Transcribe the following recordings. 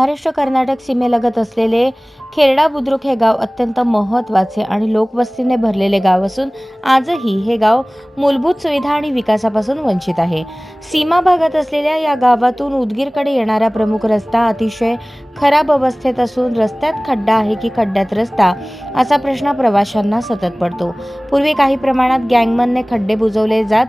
Maharashtra Karnataka सीमेलगत असलेले खेरडा बुद्रुक हे गाव अत्यंत महत्त्वाचे आणि लोकवस्तीने भरलेले गाव असून आजही हे गाव मूलभूत सुविधा आणि विकासापासून वंचित आहे. सीमा भागात असलेल्या या गावातून उदगीरकडे येणारा प्रमुख रस्ता अतिशय खराब अवस्थेत असून रस्त्यात खड्डा आहे की खड्ड्यात रस्ता असा प्रश्न प्रवाशांना सतत पडतो. पूर्वी काही प्रमाणात गँगमनने खड्डे बुजवले जात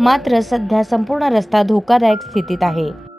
मात्र सध्या संपूर्ण रस्ता धोकादायक स्थितीत आहे.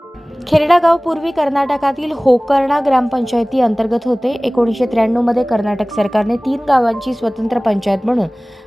खेरडा गाव पूर्वी कर्नाटकातील होकर्णा ग्रामपंचायती अंतर्गत होते. एकोणीसशे त्र्याण्णवमध्ये कर्नाटक सरकारने तीन गावांची स्वतंत्र पंचायत म्हणून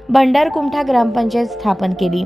भंडारकुंठा ग्रामपंचायत स्थापन केली.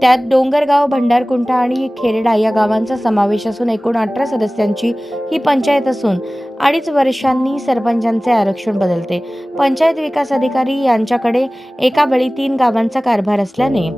त्यात डोंगरगाव भंडारकुंठा आणि खेरडा या गावांचा समावेश असून एकूण अठरा सदस्यांची ही पंचायत असून अडीच वर्षांनी सरपंचांचे आरक्षण बदलते. पंचायत विकास अधिकारी यांच्याकडे एका वेळी तीन गावांचा कारभार असल्याने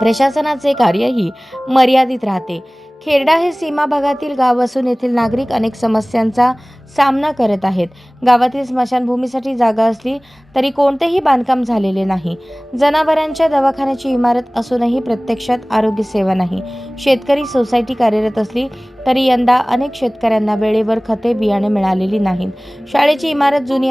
प्रशासनाचे कार्यही मर्यादित राहते. खेरडा हे सीमा भागातील गाव असून येथील नागरिक अनेक समस्यांचा सामना करत आहेत. गावातील स्मशानभूमीसाठी जागा असली तरी कोणतेही बांधकाम झालेले नाही. जनावरांच्या दवाखान्याची इमारत असूनही प्रत्यक्षात आरोग्य सेवा नाही. शेतकरी सोसायटी कार्यरत असली तरी यंदा अनेक शेतकऱ्यांना वेळेवर खते बियाणे मिळालेली नाहीत. शाळेची इमारत जुनी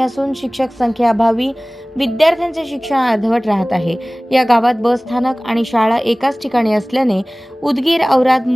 असून शिक्षक संख्येअभावी विद्यार्थ्यांचे शिक्षण अर्धवट राहत आहे. या गावात बस स्थानक आणि शाळा एकाच ठिकाणी असल्याने उदगीर औराद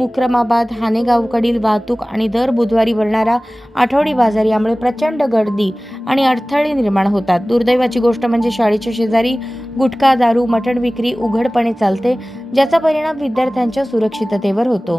औरंगाबाद हानेगावकडील वाहतूक आणि दर बुधवारी भरणारा आठवडी बाजार यामुळे प्रचंड गर्दी आणि अडथळे निर्माण होतात. दुर्दैवाची गोष्ट म्हणजे शाळेच्या शेजारी गुटखा दारू मटण विक्री उघडपणे चालते ज्याचा परिणाम विद्यार्थ्यांच्या सुरक्षिततेवर होतो.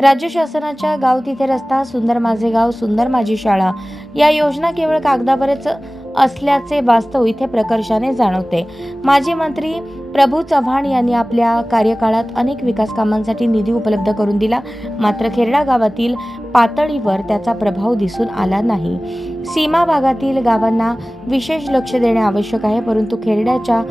राज्य शासनाच्या गाव तिथे रस्ता सुंदर माझे गाव सुंदर माझी शाळा या योजना केवळ कागदावरच असल्याचे वास्तव इथे प्रकर्षाने जाणवते. माजी मंत्री प्रभू चव्हाण यांनी आपल्या कार्यकाळात अनेक विकास कामांसाठी निधी उपलब्ध करून दिला. मात्र खेरडा गावातील पातळीवर त्याचा प्रभाव दिसून आला नाही. सीमा भागातील गावांना विशेष लक्ष देणे आवश्यक आहे परंतु खेरड्याच्या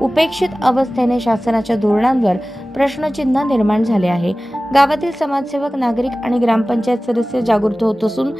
उपेक्षित अवस्थेने शासनाच्या धोरणांवर प्रश्नचिन्ह निर्माण झाले आहे. गावातील समाजसेवक नागरिक आणि ग्रामपंचायत सदस्य जागृत होत असून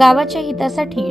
गावाच्या हितासाठी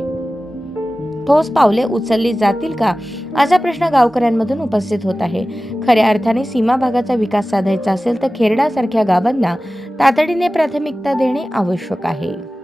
ठोस पावले उचलली जातील का? असा प्रश्न गावकऱ्यांमधून उपस्थित होत आहे. खऱ्या अर्थाने सीमा भागाचा विकास साधायचा असेल तर खेरडासारख्या गावांना तातडीने प्राथमिकता देणे आवश्यक आहे.